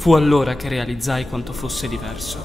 Fu allora che realizzai quanto fosse diverso.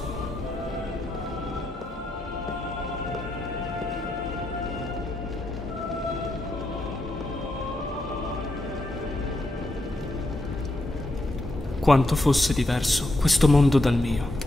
Quanto fosse diverso questo mondo dal mio.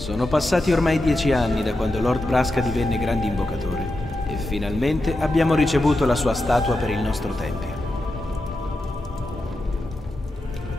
Sono passati ormai dieci anni da quando Lord Brasca divenne grande invocatore e finalmente abbiamo ricevuto la sua statua per il nostro tempio.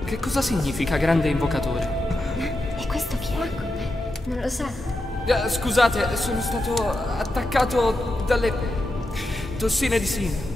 Che cosa significa grande invocatore? E questo chi è? Non lo sa. Eh, scusate, sono stato attaccato dalle tossine di Sin.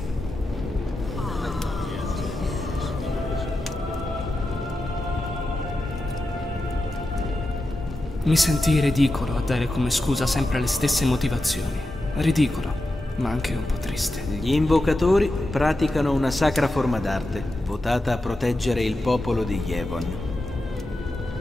Mi sentii ridicolo a dare come scusa sempre le stesse motivazioni. Ridicolo, ma anche un po' triste. Gli invocatori praticano una sacra forma d'arte, votata a proteggere il popolo di Yevon.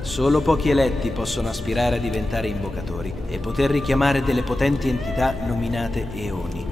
Solo pochi eletti possono aspirare a diventare invocatori e poter richiamare delle potenti entità nominate Eoni.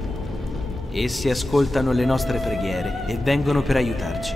Essi ascoltano le nostre preghiere e vengono per aiutarci.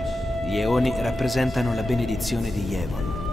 Gli Eoni rappresentano la benedizione di Yevon.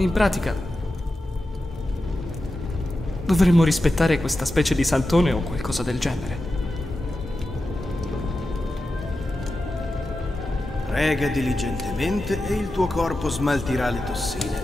In pratica, dovremmo rispettare questa specie di santone o qualcosa del genere. Prega diligentemente e il tuo corpo smaltirà le tossine.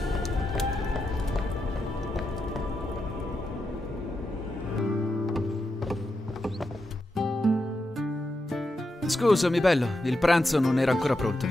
Scusami, bello, il pranzo non era ancora pronto.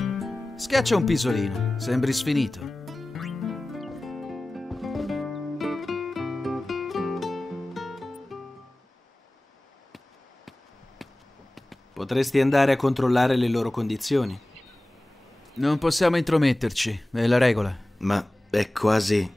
Schiaccia un pisolino, sembri sfinito. Potresti andare a controllare le loro condizioni. Non possiamo intrometterci, è la regola. Ma è quasi...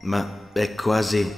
Ma è quasi...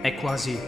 È quasi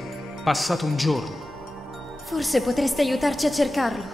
passato un giorno. Forse potreste aiutarci a cercarlo.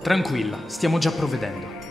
Tranquilla, stiamo già provvedendo.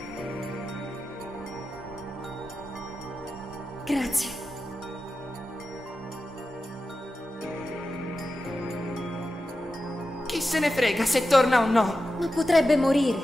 Se ne frega se torna o no? Ma potrebbe morire.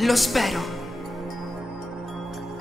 Lo spero.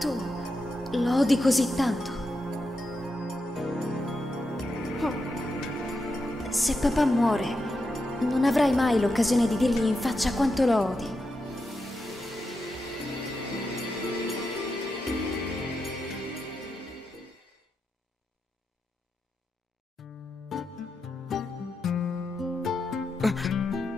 Tu lo odi così tanto. Se papà muore, non avrai mai l'occasione di dirgli in faccia quanto lo odi.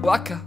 Waka?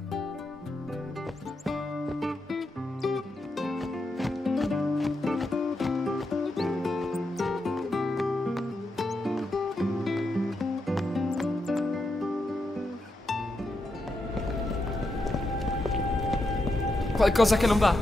Qualcosa che non va?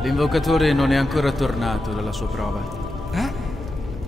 L'invocatore non è ancora tornato dalla sua prova.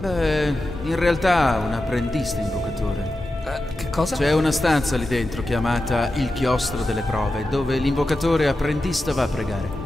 Eh? Beh, in realtà un apprendista invocatore. Eh, che cosa? C'è una stanza lì dentro chiamata il chiostro delle prove, dove l'invocatore apprendista va a pregare.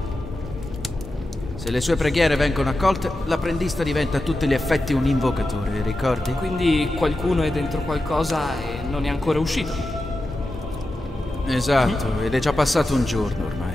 Se le sue preghiere vengono accolte, l'apprendista diventa a tutti gli effetti un invocatore, ricordi? Quindi qualcuno è dentro qualcosa e non è ancora uscito. Esatto, ed è già passato un giorno ormai.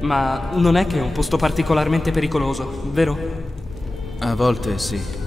Ma non è che è un posto particolarmente pericoloso, vero? A volte sì.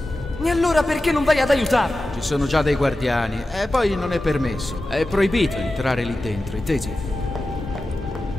E allora perché non vai ad aiutarlo? Ci sono già dei guardiani e poi non è permesso. È proibito entrare lì dentro, intesi?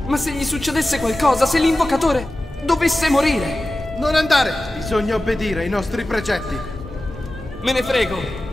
Ma se gli succedesse qualcosa, se l'invocatore dovesse morire? Non andare! Bisogna obbedire ai nostri precetti. Me ne frego!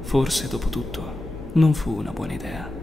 Forse, dopo tutto, non fu una buona idea.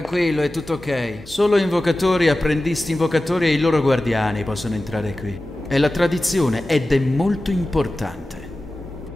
Tranquillo, è tutto ok. Solo invocatori, apprendisti invocatori e i loro guardiani possono entrare qui. È la tradizione ed è molto importante.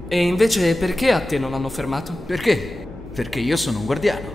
E invece perché a te non hanno fermato? Perché? Perché io sono un guardiano.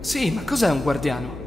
Sì, ma cos'è un guardiano?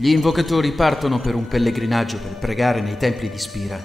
Gli invocatori partono per un pellegrinaggio per pregare nei templi di Spira.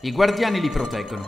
I guardiani li proteggono.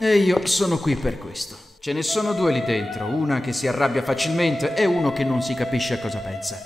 E io sono qui per questo. Ce ne sono due lì dentro, una che si arrabbia facilmente e uno che non si capisce a cosa pensa.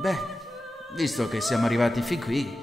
Beh, visto che siamo arrivati fin qui,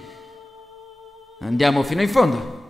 andiamo fino in fondo.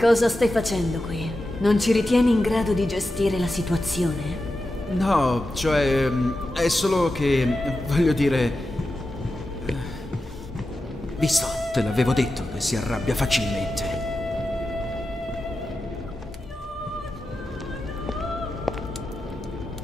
Cosa stai facendo qui? Non ci ritieni in grado di gestire la situazione? No, cioè, mm, è solo che, voglio dire... eh, Visto, te l'avevo detto che si arrabbia facilmente.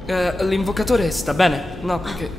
Eh, l'invocatore sta bene? No, perché...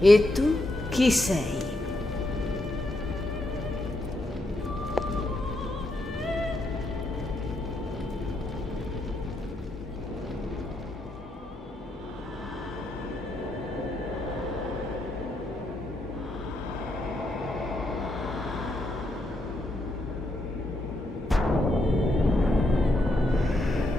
E tu chi sei?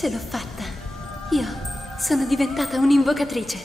Ce l'ho fatta. Io sono diventata un'invocatrice.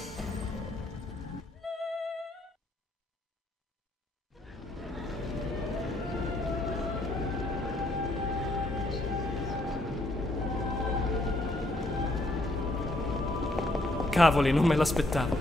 Cavoli, non me l'aspettavo.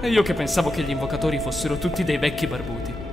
E io che pensavo che gli invocatori fossero tutti dei vecchi barbuti.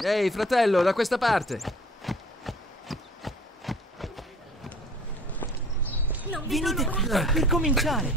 Ehi, fratello, da questa parte! Venite qui per cominciare.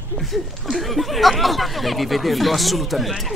Devi vederlo assolutamente.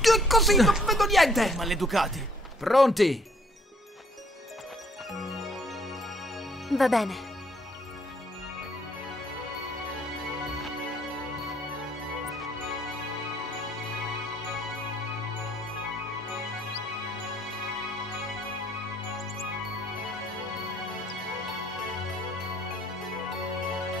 Che così non vedo niente! Maleducati. Pronti? Va bene.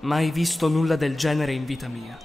Mai visto nulla del genere in vita mia.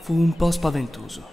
Fu un po' spaventoso,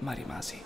ma rimasi.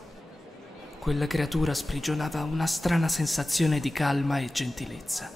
Quella creatura sprigionava una strana sensazione di calma e gentilezza.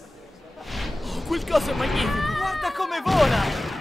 Quel coso è magnifico! Guarda come vola!